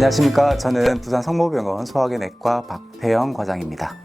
안녕하십니까. 저는 부산 성모병원 소화기내과 박태영 과장입니다.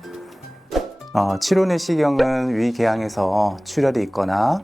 어, 치료 내시경은 위궤양에서 출혈이 있거나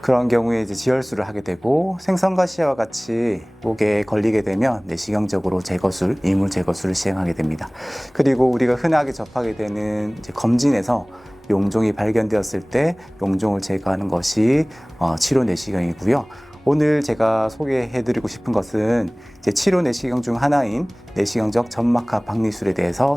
그런 경우에 이제 지혈술을 하게 되고 생선가시와 같이 목에 걸리게 되면 내시경적으로 제거술, 이물 제거술을 시행하게 됩니다. 그리고 우리가 흔하게 접하게 되는 검진에서 용종이 발견되었을 때 용종을 제거하는 것이 어, 치료 내시경이고요. 오늘 제가 소개해드리고 싶은 것은 이제 치료 내시경 중 하나인 내시경적 점막하 박리술에 대해서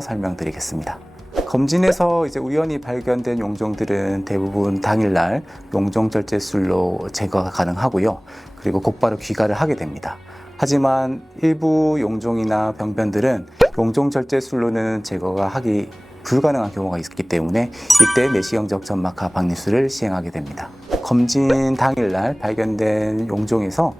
설명드리겠습니다. 검진에서 이제 우연히 발견된 용종들은 대부분 당일날 용종 절제술로 제거가 가능하고요. 그리고 곧바로 귀가를 하게 됩니다. 하지만 일부 용종이나 병변들은 용종 절제술로는 제거가 하기 불가능한 경우가 있기 때문에 이때 내시경적 점막하 박리술을 시행하게 됩니다. 검진 당일날 발견된 용종에서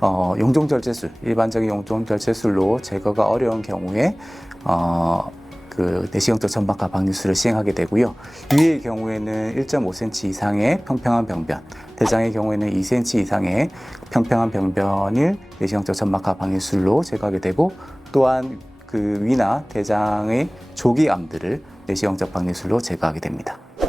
어, 용종 절제술, 일반적인 용종 절제술로 제거가 어려운 경우에 어, 그 내시경적 점막하 박리술을 시행하게 되고요. 위의 경우에는 1.5cm 이상의 평평한 병변, 대장의 경우에는 2cm 이상의 평평한 병변을 내시경적 점막하 박리술로 제거하게 되고 또한 그 위나 대장의 조기 암들을 내시경적 박리술로 제거하게 됩니다.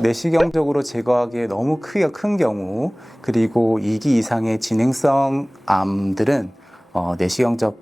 내시경적으로 제거하기에 너무 크기가 큰 경우 그리고 2기 이상의 진행성 암들은 어, 내시경적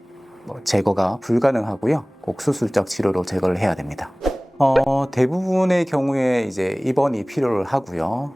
뭐 제거가 불가능하고요. 꼭 수술적 치료로 제거를 해야 됩니다. 어, 대부분의 경우에 이제 입원이 필요를 하고요.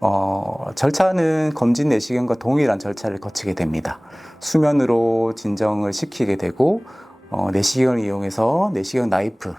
어, 절차는 검진 내시경과 동일한 절차를 거치게 됩니다. 수면으로 진정을 시키게 되고 어, 내시경을 이용해서 내시경 나이프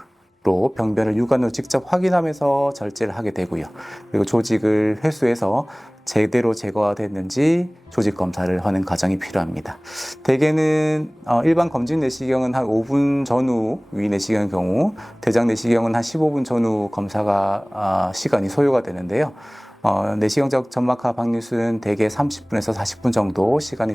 로 병변을 육안으로 직접 확인하면서 절제를 하게 되고요. 그리고 조직을 회수해서 제대로 제거가 됐는지 조직 검사를 하는 과정이 필요합니다. 대개는 어, 일반 검진 내시경은 한 5분 전후 위 내시경의 경우, 대장 내시경은 한 15분 전후 검사가 아, 시간이 소요가 되는데요. 어, 내시경적 점막하 박리술은 대개 30분에서 40분 정도 시간이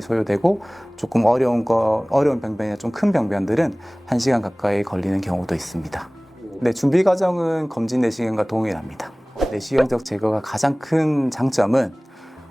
소요되고 조금 어려운 거 어려운 병변이나 좀 큰 병변들은 1시간 가까이 걸리는 경우도 있습니다. 네, 준비 과정은 검진 내시경과 동일합니다. 내시경적 제거가 가장 큰 장점은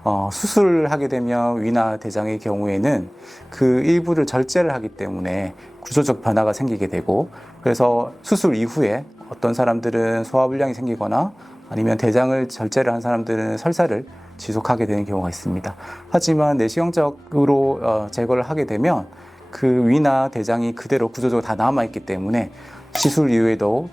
어, 수술을 하게 되면 위나 대장의 경우에는 그 일부를 절제를 하기 때문에 구조적 변화가 생기게 되고 그래서 수술 이후에 어떤 사람들은 소화불량이 생기거나 아니면 대장을 절제를 한 사람들은 설사를 지속하게 되는 경우가 있습니다. 하지만 내시경적으로 어, 제거를 하게 되면 그 위나 대장이 그대로 구조적으로 다 남아있기 때문에 시술 이후에도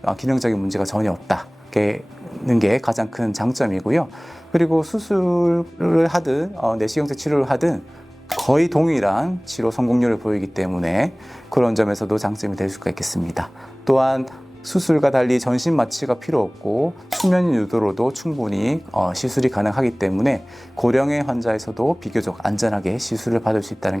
어, 기능적인 문제가 전혀 없다는 게 가장 큰 장점이고요. 그리고 수술을 하든 어, 내시경적 치료를 하든 거의 동일한 치료 성공률을 보이기 때문에 그런 점에서도 장점이 될 수가 있겠습니다. 또한 수술과 달리 전신 마취가 필요 없고 수면 유도로도 충분히 어, 시술이 가능하기 때문에 고령의 환자에서도 비교적 안전하게 시술을 받을 수 있다는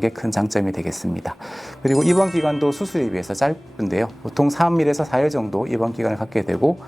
게 큰 장점이 되겠습니다. 그리고 입원 기간도 수술에 비해서 짧은데요. 보통 3일에서 4일 정도 입원 기간을 갖게 되고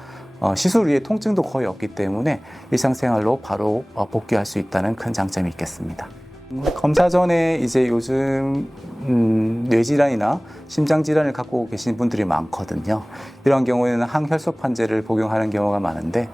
어, 시술 후에 통증도 거의 없기 때문에 일상생활로 바로 어, 복귀할 수 있다는 큰 장점이 있겠습니다. 음, 검사 전에 이제 요즘 음, 뇌질환이나 심장질환을 갖고 계신 분들이 많거든요. 이런 경우에는 항혈소판제를 복용하는 경우가 많은데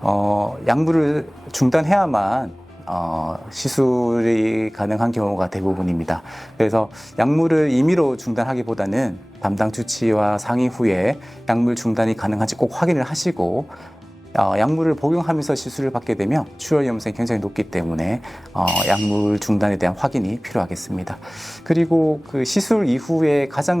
어, 약물을 중단해야만 어, 시술이 가능한 경우가 대부분입니다. 그래서 약물을 임의로 중단하기보다는 담당 주치와 상의 후에 약물 중단이 가능한지 꼭 확인을 하시고 어, 약물을 복용하면서 시술을 받게 되면 출혈 위험성이 굉장히 높기 때문에 어, 약물 중단에 대한 확인이 필요하겠습니다. 그리고 그 시술 이후에 가장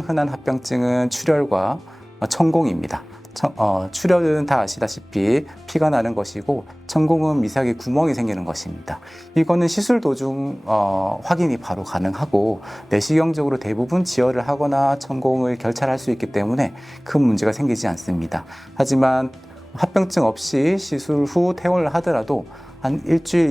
흔한 합병증은 출혈과 어, 천공입니다. 청, 어, 출혈은 다 아시다시피 피가 나는 것이고 천공은 미세하게 구멍이 생기는 것입니다. 이거는 시술 도중 어, 확인이 바로 가능하고 내시경적으로 대부분 지혈을 하거나 천공을 결찰할 수 있기 때문에 큰 문제가 생기지 않습니다. 하지만 합병증 없이 시술 후 퇴원을 하더라도 한 일주일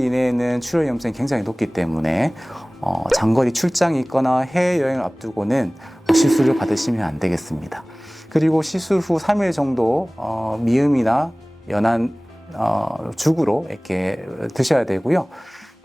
이내에는 출혈 위험성이 굉장히 높기 때문에 어, 장거리 출장이 있거나 해외여행을 앞두고는 시술을 받으시면 안 되겠습니다. 그리고 시술 후 3일 정도 어, 미음이나 연한 어, 죽으로 이렇게 드셔야 되고요.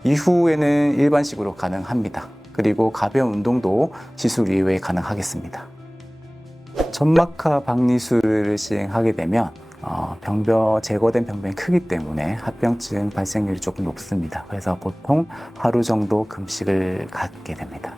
이후에는 일반식으로 가능합니다. 그리고 가벼운 운동도 시술 이후에 가능하겠습니다. 점막하 박리술을 시행하게 되면 어, 병변 제거된 병변이 크기 때문에 합병증 발생률이 조금 높습니다. 그래서 보통 하루 정도 금식을 갖게 됩니다.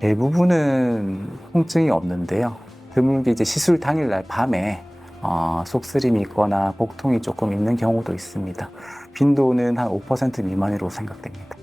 대부분은 통증이 없는데요. 드물게 이제 시술 당일날 밤에 어, 속쓰림이 있거나 복통이 조금 있는 경우도 있습니다. 빈도는 한 5% 미만으로 생각됩니다.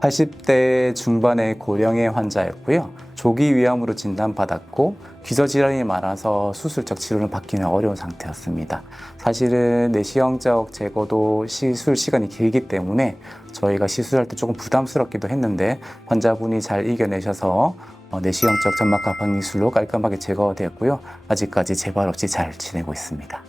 80대 중반의 고령의 환자였고요. 조기 위암으로 진단받았고 기저질환이 많아서 수술적 치료를 받기는 어려운 상태였습니다. 사실은 내시경적 제거도 시술 시간이 길기 때문에 저희가 시술할 때 조금 부담스럽기도 했는데 환자분이 잘 이겨내셔서 어, 내시경적 점막하 방리술로 깔끔하게 제거되었고요. 아직까지 재발 없이 잘 지내고 있습니다.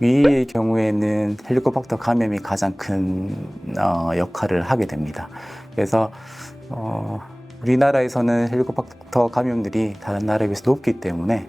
위의 경우에는 헬리코박터 감염이 가장 큰 어, 역할을 하게 됩니다. 그래서 어, 우리나라에서는 헬리코박터 감염들이 다른 나라에 비해서 높기 때문에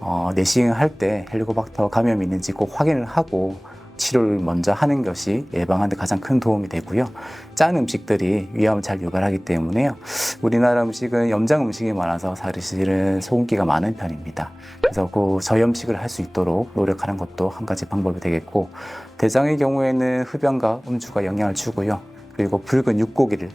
어, 내시경을 할때 헬리코박터 감염이 있는지 꼭 확인을 하고 치료를 먼저 하는 것이 예방하는 데 가장 큰 도움이 되고요. 짠 음식들이 위암을 잘 유발하기 때문에요. 우리나라 음식은 염장 음식이 많아서 사실은 소금기가 많은 편입니다. 그래서 그 저염식을 할 수 있도록 노력하는 것도 한 가지 방법이 되겠고 대장의 경우에는 흡연과 음주가 영향을 주고요. 그리고 붉은 육고기를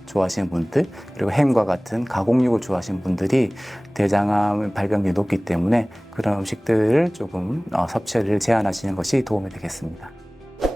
좋아하시는 분들 그리고 햄과 같은 가공육을 좋아하시는 분들이 대장암 발병률이 높기 때문에 그런 음식들을 조금 어, 섭취를 제한하시는 것이 도움이 되겠습니다.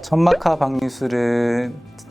천막하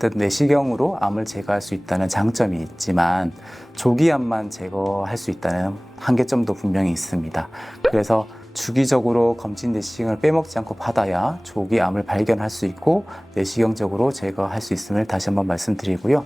어쨌든 내시경으로 암을 제거할 수 있다는 장점이 있지만 조기암만 제거할 수 있다는 한계점도 분명히 있습니다. 그래서 주기적으로 검진 내시경을 빼먹지 않고 받아야 조기암을 발견할 수 있고 내시경적으로 제거할 수 있음을 다시 한번 말씀드리고요.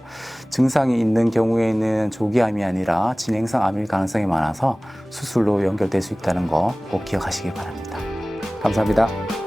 증상이 있는 경우에는 조기암이 아니라 진행성 암일 가능성이 많아서 수술로 연결될 수 있다는 거 꼭 기억하시기 바랍니다. 감사합니다.